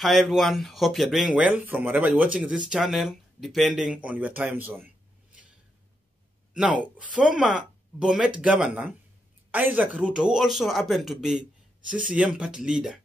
Hi everyone, hope you're doing well from wherever you're watching this channel, depending on your time zone. Now, former Bomet governor Isaac Ruto, who also happened to be CCM party leader,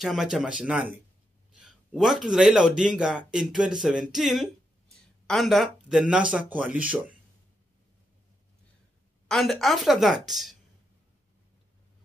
Chama cha Mashinani, worked with Raila Odinga in 2017 under the NASA coalition. And after that,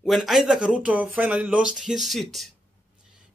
when Isaac Ruto finally lost his seat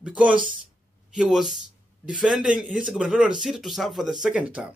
because he was defending his gubernatorial seat to serve for the second term,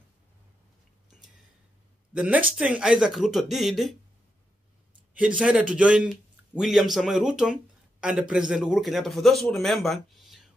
the next thing Isaac Ruto did, he decided to join William Samoei Ruto and President Uhuru Kenyatta. For those who remember,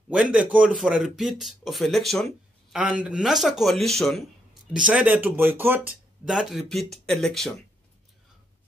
when they called for a repeat of election, and NASA coalition decided to boycott that repeat election.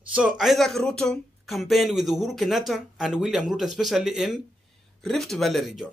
So Isaac Ruto campaigned with Uhuru Kenyatta and William Ruto, especially in Rift Valley region.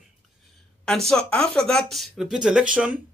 And so after that repeat election,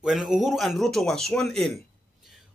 when Uhuru and Ruto were sworn in,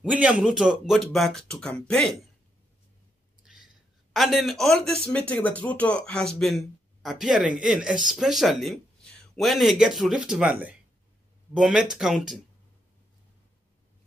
William Ruto got back to campaign. And in all this meeting that Ruto has been appearing in, especially when he gets to Rift Valley, Bomet County,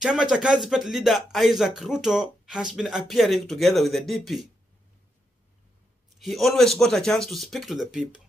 Chama cha Party leader Isaac Ruto has been appearing together with the DP. He always got a chance to speak to the people.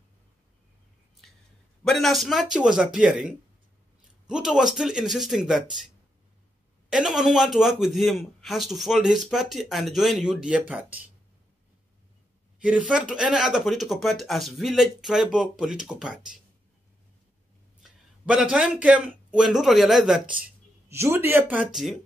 But in as much he was appearing, Ruto was still insisting that anyone who wants to work with him has to fold his party and join UDA party. He referred to any other political party as village tribal political party. But a time came when Ruto realized that UDA party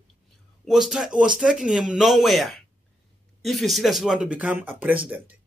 was, was taking him nowhere if he seriously want to become a president.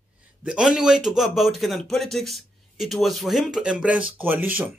The only way to go about Kenyan politics, it was for him to embrace coalition.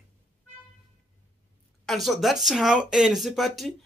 And so that's how ANC party,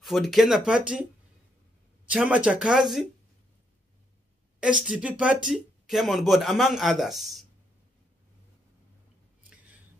for the Kenya party, Chama cha Kazi, STP party came on board, among others.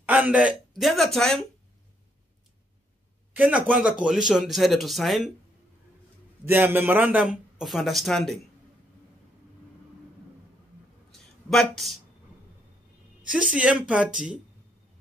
And uh, the other time, Kenya Kwanza coalition decided to sign their memorandum of understanding. But CCM party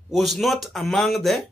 was not among the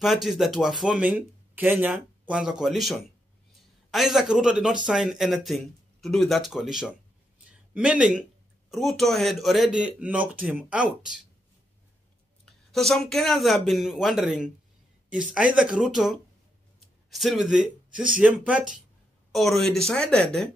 parties that were forming Kenya Kwanza coalition. Isaac Ruto did not sign anything to do with that coalition, meaning Ruto had already knocked him out. So some Kenyans have been wondering, is Isaac Ruto still with the CCM party or he decided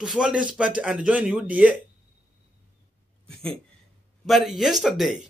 to fold this party and join UDA? but yesterday,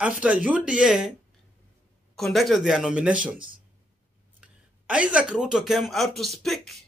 after UDA conducted their nominations, Isaac Ruto came out to speak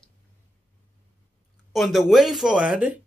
on the way forward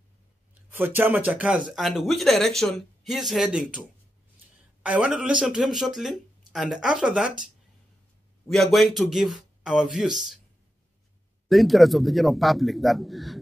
for Chama cha Kazi and which direction he's heading to. I wanted to listen to him shortly, and after that, we are going to give our views. the interest of the general public that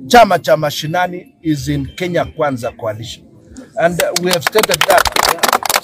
Chama cha Mashinani is in Kenya Kwanza coalition. And we have stated that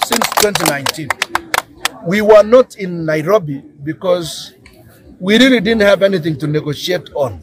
since 2019. We were not in Nairobi because we really didn't have anything to negotiate on.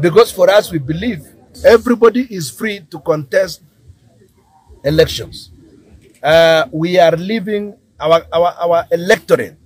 Because for us, we believe everybody is free to contest elections. Uh, we are leaving our, our, our electorate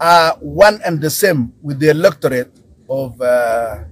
are one and the same with the electorate of uh,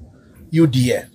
UDA.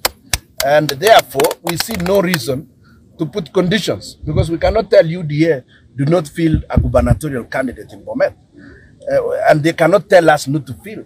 And therefore, we see no reason to put conditions because we cannot tell UDA do not field a gubernatorial candidate in Bomet. Uh, and they cannot tell us not to field.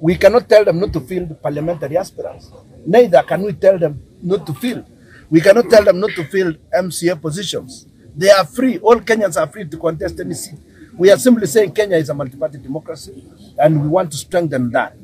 We cannot tell them not to field parliamentary aspirants. Neither can we tell them not to field. We cannot tell them not to field MCA positions. They are free. All Kenyans are free to contest any seat. We are simply saying Kenya is a multi-party democracy, and we want to strengthen that.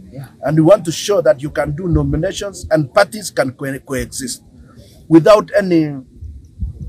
And we want to show that you can do nominations and parties can co- coexist without any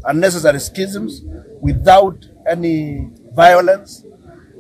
unnecessary schisms, without any violence.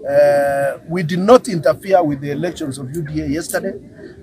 Uh, we did not interfere with the elections of UDA yesterday,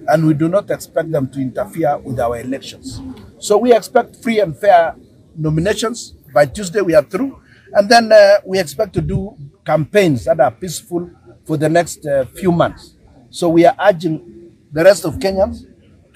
and we do not expect them to interfere with our elections. So we expect free and fair nominations. By Tuesday, we are through. And then uh, we expect to do campaigns that are peaceful for the next uh, few months. So we are urging the rest of Kenyans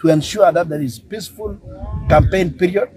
to ensure that there is peaceful campaign period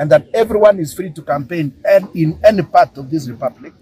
and that everyone is free to campaign and in any part of this republic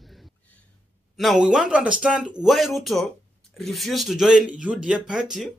Now we want to understand why Ruto refused to join UDA party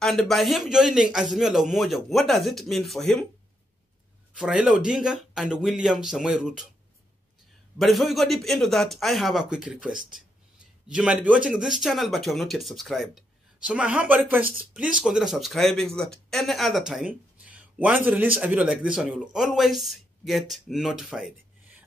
and by him joining Azimio la Umoja, what does it mean for him, for Raila Odinga and William Samoei Ruto? But before we go deep into that, I have a quick request. You might be watching this channel, but you have not yet subscribed. So my humble request, please consider subscribing so that any other time, once we release a video like this one, you will always get notified.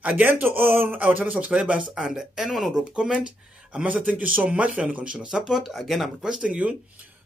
Again, to all our channel subscribers and anyone who drop comment, I must thank you so much for your unconditional support. Again, I'm requesting you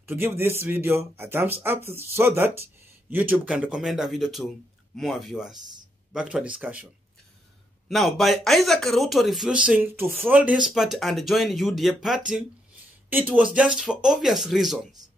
to give this video a thumbs up so that YouTube can recommend a video to more viewers. Back to our discussion. Now, by Isaac Ruto refusing to fold his party and join UDA party, it was just for obvious reasons.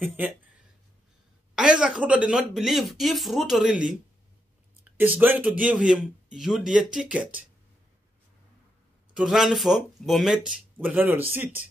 Isaac Ruto did not believe if Ruto really is going to give him UDA ticket to run for Bomet gubernatorial seat.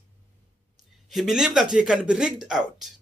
He believed that he can be rigged out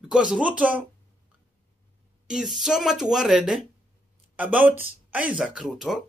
because Ruto is so much worried about Isaac Ruto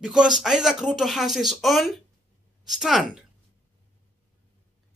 because Isaac Ruto has his own stand.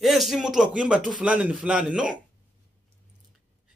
Yeye si mtu wa kuimba tu fulani ni fulani, no.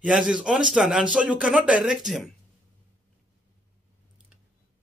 He has his own stand and so you cannot direct him.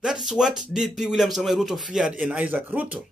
That's what DP William Samoei Ruto feared in Isaac Ruto.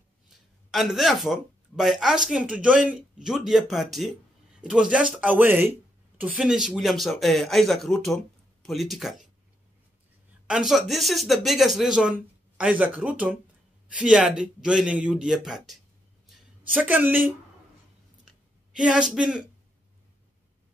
And therefore, by asking him to join UDA party, it was just a way to finish William uh, Isaac Ruto politically. And so this is the biggest reason Isaac Ruto feared joining UDA party. Secondly, he has been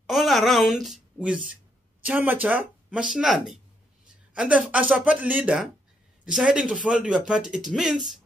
all around with Chama cha Mashinani. And as a party leader, deciding to fold your party, it means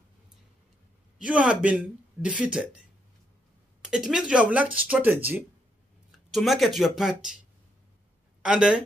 you have been defeated. It means you have lacked strategy to market your party and uh,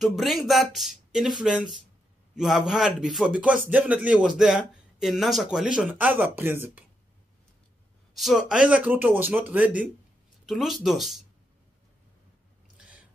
to bring that influence you have had before because definitely it was there in NASA coalition as a principal. So Isaac Ruto was not ready to lose those.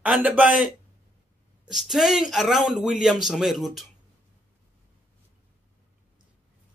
And by staying around William Samoei Ruto,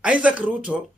Isaac Ruto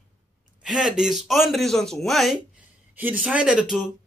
had his own reasons why he decided to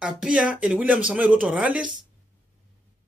appear in William Samoei Ruto rallies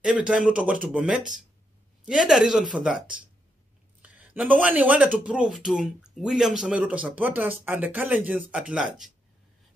every time Ruto got to Bomet. He had a reason for that. Number one, he wanted to prove to William Samoei Ruto supporters and the Kalenjins at large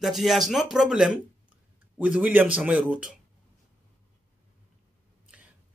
that he has no problem with William Samoei Ruto.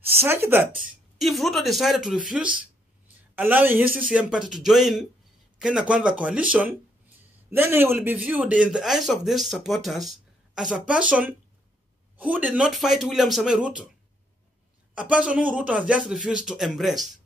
Such that if Ruto decided to refuse allowing his CCM party to join Kenya Kwanza coalition, then he will be viewed in the eyes of these supporters as a person who did not fight William Samoei Ruto, a person who Ruto has just refused to embrace.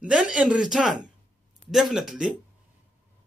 Then in return, definitely,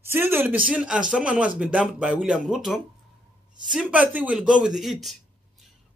since they will be seen as someone who has been dumped by William Ruto, sympathy will go with it.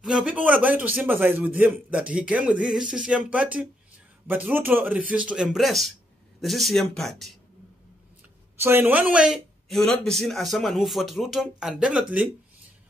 We have people who are going to sympathize with him that he came with his CCM party, but Ruto refused to embrace the CCM party. So in one way, he will not be seen as someone who fought Ruto, and definitely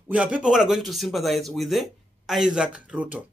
we have people who are going to sympathize with Isaac Ruto.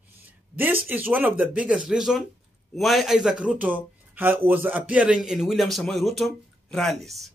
This is one of the biggest reasons why Isaac Ruto was appearing in William Samoei Ruto rallies.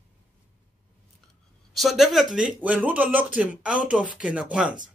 So definitely, when Ruto locked him out of Kenya Kwanza,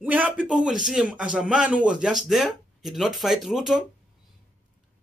we have people who will see him as a man who was just there. He did not fight Ruto.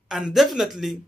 And definitely,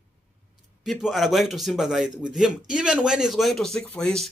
people are going to sympathize with him, even when he's going to seek for his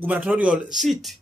gubernatorial seat.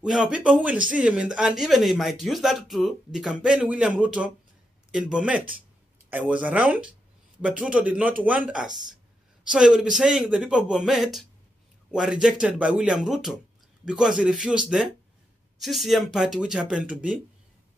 We have people who will see him, in, and even he might use that to the campaign William Ruto in Bomet. I was around, but Ruto did not want us. So he will be saying the people of Bomet were rejected by William Ruto because he refused the CCM party, which happened to be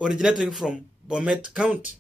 originating from Bomet County.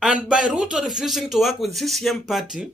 And by Ruto refusing to work with CCM party,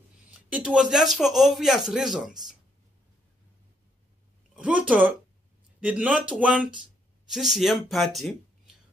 it was just for obvious reasons. Ruto did not want CCM party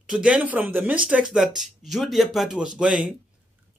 to gain from the mistakes that UDA party was going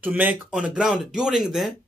to make on the ground during the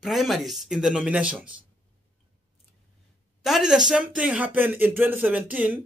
primaries in the nominations. That is the same thing happened in 2017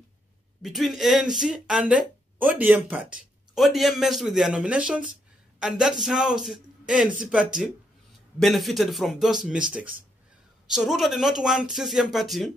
between ANC and the ODM party. ODM messed with their nominations, and that is how ANC party benefited from those mistakes. So Ruto did not want CCM party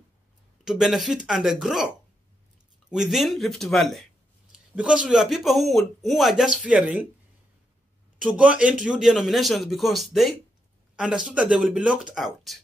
to benefit and grow within Rift Valley. Because we are people who would, who are just fearing to go into UDA nominations because they understood that they will be locked out.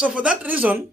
So for that reason,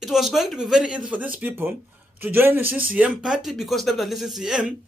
it was going to be very easy for these people to join the CCM party because definitely CCM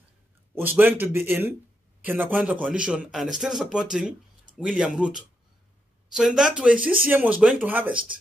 was going to be in Kenya Kwanza coalition and still supporting William Ruto. So in that way, CCM was going to harvest.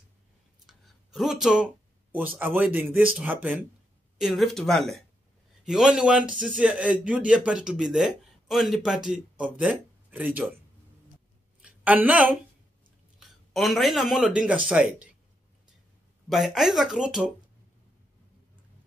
Ruto was avoiding this to happen in Rift Valley. He only wants CCM, uh, UDA party to be the only party of the region. And now, on Raila Amolo Odinga's side, by Isaac Ruto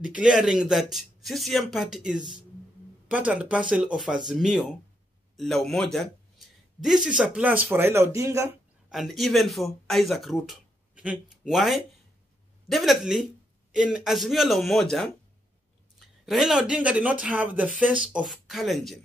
declaring that CCM party is part and parcel of Azimio la Umoja, this is a plus for Raila Odinga and even for Isaac Ruto. Hmm. Why? Definitely, in Azimio la Umoja, Raila Odinga did not have the face of Kalenjin,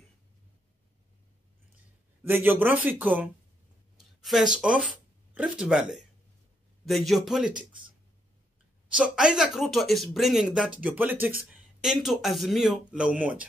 the geographical face of Rift Valley, the geopolitics. So Isaac Ruto is bringing that geopolitics into Azimio la Umoja.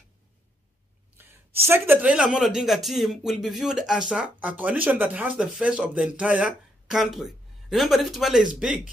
Such that Raila Amolo Odinga team will be viewed as a, a coalition that has the face of the entire country. Remember, Rift Valley is big.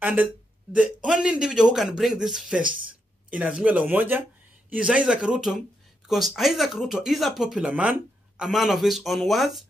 And the, the only individual who can bring this face in Azimio la Umoja is Isaac Ruto because Isaac Ruto is a popular man, a man of his own words,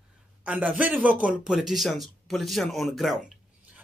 and a very vocal politician on ground.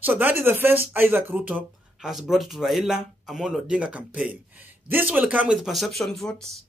So that is the first Isaac Ruto has brought to Raila Amolo Odinga campaign. This will come with perception votes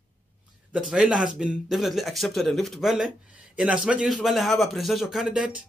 that Raila has been definitely accepted in Rift Valley. In as much Rift Valley have a presidential candidate,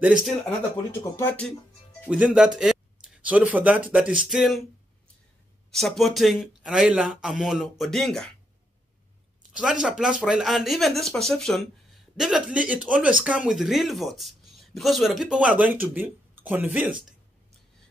there is still another political party within that area. Sorry for that, that is still supporting Raila Amolo Odinga. So that is a plus for Raila. And even this perception, definitely it always come with real votes. Because there are people who are going to be convinced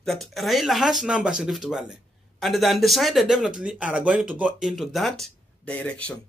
that Raila has numbers in Rift Valley. And the undecided definitely are going to go into that direction.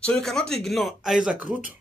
So you cannot ignore Isaac Ruto.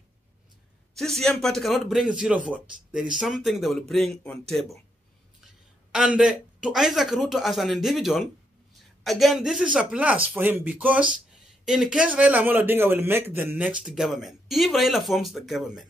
CCM party cannot bring zero vote. There is something they will bring on table. And uh, to Isaac Ruto as an individual, again, this is a plus for him because in case Raila Amolo will make the next government, if Raila forms the government,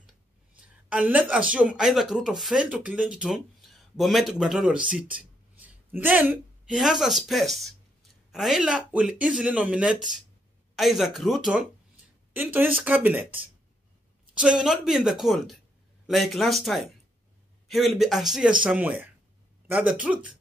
and let's assume Isaac Ruto failed to clinch to Bomet gubernatorial seat, then he has a space. Raila will easily nominate Isaac Ruto into his cabinet. So he will not be in the cold like last time. He will be a CS somewhere. That's the truth.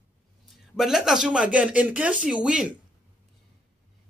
But let's assume again, in case he win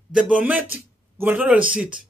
the Bomet gubernatorial seat,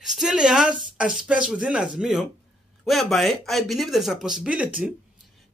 still he has a space within Azimio whereby I believe there's a possibility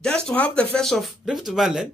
just to have the face of Rift Valley,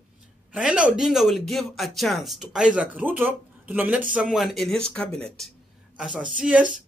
Raila Odinga will give a chance to Isaac Ruto to nominate someone in his cabinet as a CS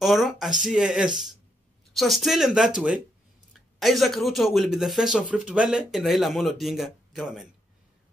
or a CAS. So still in that way, Isaac Ruto will be the face of Rift Valley in Raila Amolo Odinga government.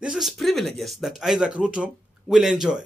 This is privileges that Isaac Ruto will enjoy.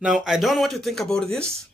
Now, I don't what you think about this,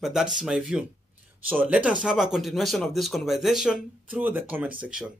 but that's my view. So let us have a continuation of this conversation through the comment section.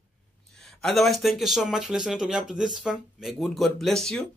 Otherwise, thank you so much for listening to me up to this far. May good God bless you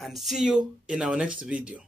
and see you in our next video.